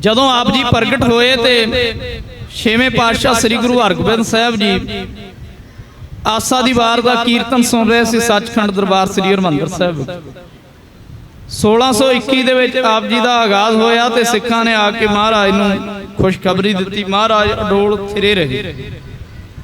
ਜਦੋਂ ਆਪ ਜੀ ਪ੍ਰਗਟ ਹੋਏ ਤੇ ਛੇਵੇਂ ਪਾਤਸ਼ਾਹ ਸ੍ਰੀ ਗੁਰੂ ਹਰਗੋਬਿੰਦ ਸਾਹਿਬ ਜੀ ਆਸਾ ਦੀ ਵਾਰ ਦਾ ਕੀਰਤਨ ਸੁਣ ਰਹੇ ਸੀ ਸੱਚਖੰਡ ਦਰਬਾਰ ਸ੍ਰੀ ਹਰਿਮੰਦਰ ਸਾਹਿਬ ਵਿੱਚ। 1621 ਦੇ ਵਿੱਚ ਆਪ ਜੀ ਦਾ ਆਗਾਜ਼ ਹੋਇਆ ਤੇ ਸਿੱਖਾਂ ਨੇ ਆ ਕੇ ਮਹਾਰਾਜ ਨੂੰ ਖੁਸ਼ਖਬਰੀ ਦਿੱਤੀ। ਮਹਾਰਾਜ ਅਡੋਲ ਥਿਰੇ ਰਹੇ।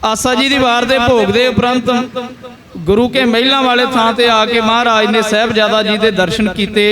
ਆਸਾ ਜੀ ਦੀ ਵਾਰ ਦੇ ਭੋਗ ਦੇ ਉਪਰੰਤ ਗੁਰੂ ਕੇ ਮਹਿਲਾਂ ਵਾਲੇ ਥਾਂ ਤੇ ਆ ਕੇ ਮਹਾਰਾਜ ਨੇ ਸਹਿਬਜ਼ਾਦਾ ਜੀ ਦੇ ਦਰਸ਼ਨ ਕੀਤੇ।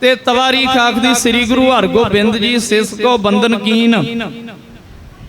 ਤੇ ਤਵਾਰੀਖ ਆਖਦੀ ਸ੍ਰੀ ਗੁਰੂ ਹਰਗੋਬਿੰਦ ਜੀ, ਸਿਸ ਕੋ ਬੰਦਨ ਕੀਨ।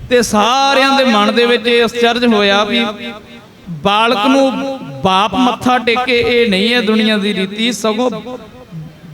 ਤੇ ਸਾਰਿਆਂ ਦੇ ਮਨ ਦੇ ਵਿੱਚ ਇਹ ਅਸਚਰਜ ਹੋਇਆ ਵੀ ਬਾਲਕ ਨੂੰ ਬਾਪ ਮੱਥਾ ਟੇਕੇ, ਇਹ ਨਹੀਂ ਹੈ ਦੁਨੀਆ ਦੀ ਰੀਤੀ, ਸਗੋਂ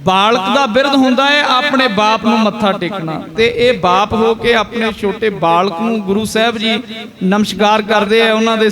ਬਾਲਕ ਦਾ ਬਿਰਧ ਹੁੰਦਾ ਹੈ ਆਪਣੇ ਬਾਪ ਨੂੰ ਮੱਥਾ ਟੇਕਣਾ। ਤੇ ਇਹ ਬਾਪ ਹੋ ਕੇ ਆਪਣੇ ਛੋਟੇ ਬਾਲਕ ਨੂੰ ਗੁਰੂ ਸਾਹਿਬ ਜੀ ਨਮਸਕਾਰ ਕਰਦੇ ਆ, ਉਹਨਾਂ ਦੇ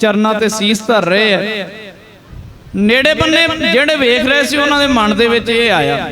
ਚਰਨਾਂ ਤੇ ਸੀਸ ਧਰ ਰਹੇ ਆ। ਨੇੜੇ ਬੰਨੇ ਜਿਹੜੇ ਵੇਖ ਰਹੇ ਸੀ ਉਹਨਾਂ ਦੇ ਮਨ ਦੇ ਵਿੱਚ ਇਹ ਆਇਆ।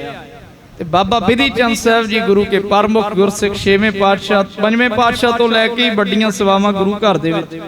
ਤੇ ਬਾਬਾ ਬਿਧੀ ਚੰਦ ਸਾਹਿਬ ਜੀ ਗੁਰੂ ਕੇ ਪਰਮੁਖ ਗੁਰਸਿੱਖ ਛੇਵੇਂ ਪਾਤਸ਼ਾਹ, ਪੰਜਵੇਂ ਪਾਤਸ਼ਾਹ ਤੋਂ ਲੈ ਕੇ ਵੱਡੀਆਂ ਸੇਵਾਵਾਂ ਗੁਰੂ ਘਰ ਦੇ ਵਿੱਚ।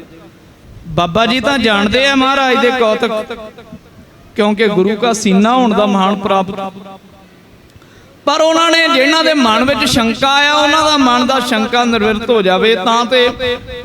ਬਾਬਾ ਜੀ ਤਾਂ ਜਾਣਦੇ ਆ ਮਹਾਰਾਜ ਦੇ ਕੌਤਕ, ਕਿਉਂਕਿ ਗੁਰੂ ਕਾ ਸੀਨਾ ਹੋਣ ਦਾ ਮਹਾਨ ਪ੍ਰਾਪਤ। ਪਰ ਉਹਨਾਂ ਨੇ ਜਿਹਨਾਂ ਦੇ ਮਨ ਵਿੱਚ ਸ਼ੰਕਾ ਆਇਆ, ਉਹਨਾਂ ਦਾ ਮਨ ਦਾ ਸ਼ੰਕਾ ਨਿਰਵਿਰਤ ਹੋ ਜਾਵੇ ਤਾਂ ਤੇ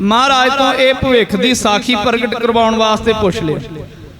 ਮਹਾਰਾਜ ਤੋਂ ਇਹ ਭਵਿੱਖ ਦੀ ਸਾਖੀ ਪ੍ਰਗਟ ਕਰਵਾਉਣ ਵਾਸਤੇ ਪੁੱਛ ਲਿਆ।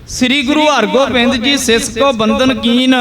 ਸ੍ਰੀ ਗੁਰੂ ਹਰਗੋਬਿੰਦ ਜੀ ਸਿਸ ਕੋ ਬੰਧਨ ਕੀਨ।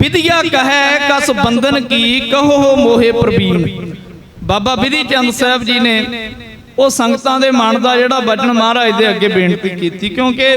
ਵਿਦਿਆ ਕਹੈ ਕਸ ਬੰਧਨ ਕੀ ਕਹੋ ਮੋਹਿ ਪ੍ਰਵੀਨ। ਬਾਬਾ ਵਿਧੀ ਚੰਦ ਸਾਹਿਬ ਜੀ ਨੇ ਉਹ ਸੰਗਤਾਂ ਦੇ ਮਨ ਦਾ ਜਿਹੜਾ ਵਚਨ ਮਹਾਰਾਜ ਦੇ ਅੱਗੇ ਬੇਨਤੀ ਕੀਤੀ ਕਿਉਂਕਿ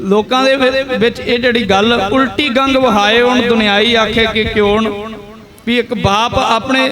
ਲੋਕਾਂ ਦੇ ਵਿੱਚ ਇਹ ਜਿਹੜੀ ਗੱਲ ਉਲਟੀ ਗੰਗ ਵਹਾਏ ਹੁਣ ਦੁਨਿਆਈ ਆਖੇ ਕਿ ਕਿਉਂ ਵੀ ਇੱਕ ਬਾਪ ਆਪਣੇ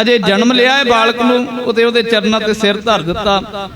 ਅਜੇ ਜਨਮ ਲਿਆ ਹੈ ਬਾਲਕ ਨੂੰ ਉਹਦੇ ਉਹਦੇ ਚਰਨਾਂ ਤੇ ਸਿਰ ਧਰ ਦਿੱਤਾ।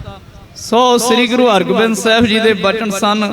ਸੋ ਸ੍ਰੀ ਗੁਰੂ ਹਰਗੋਬਿੰਦ ਸਾਹਿਬ ਜੀ ਦੇ ਬਚਨ ਸਨ।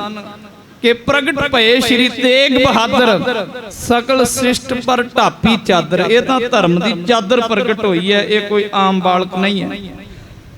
ਕਿ ਪ੍ਰਗਟ ਭਏ ਸ਼੍ਰੀ ਤੇਗ ਬਹਾਦਰ। ਸਕਲ ਸ੍ਰਿਸ਼ਟ ਪਰ ਢਾਪੀ ਚਾਦਰ। ਇਹ ਤਾਂ ਧਰਮ ਦੀ ਚਾਦਰ ਪ੍ਰਗਟ ਹੋਈ ਹੈ, ਇਹ ਕੋਈ ਆਮ ਬਾਲਕ ਨਹੀਂ ਹੈ।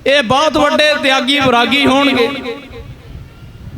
ਇਹ ਬਹੁਤ ਵੱਡੇ ਤਿਆਗੀ ਵਿਰਾਗੀ ਹੋਣਗੇ।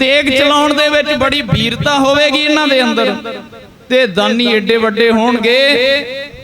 ਤੇਗ ਚਲਾਉਣ ਦੇ ਵਿੱਚ ਬੜੀ ਵੀਰਤਾ ਹੋਵੇਗੀ ਇਹਨਾਂ ਦੇ ਅੰਦਰ। ਤੇ ਦਾਨੀ ਏਡੇ ਵੱਡੇ ਹੋਣਗੇ।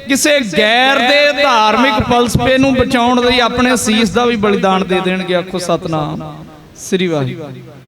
ਕਿਸੇ ਗੈਰ ਦੇ ਧਾਰਮਿਕ ਫਲਸਫੇ ਨੂੰ ਬਚਾਉਣ ਲਈ ਆਪਣੇ ਸੀਸ ਦਾ ਵੀ ਬਲੀਦਾਨ ਦੇ ਦੇਣਗੇ। ਆਖੋ ਸਤਨਾਮ। ਸ੍ਰੀ ਵਾਹਿਗੁਰੂ।